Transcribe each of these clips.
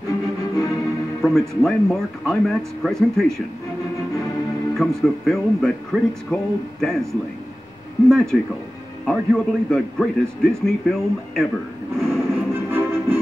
From its landmark IMAX presentation comes the film that critics call dazzling, magical, arguably the greatest Disney film ever.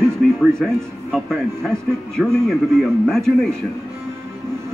Disney presents a fantastic journey into the imagination.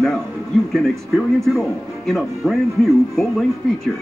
Now you can experience it all in a brand new full-length feature.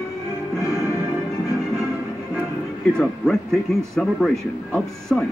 It's a breathtaking celebration of sight,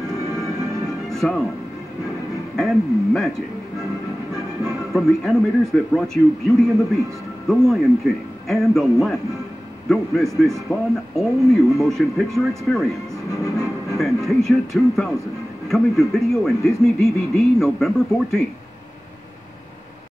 sound, and magic. From the animators that brought you Beauty and the Beast, The Lion King, and Aladdin, don't miss this fun, all-new motion picture experience. Fantasia 2000, coming to video and Disney DVD November 14th.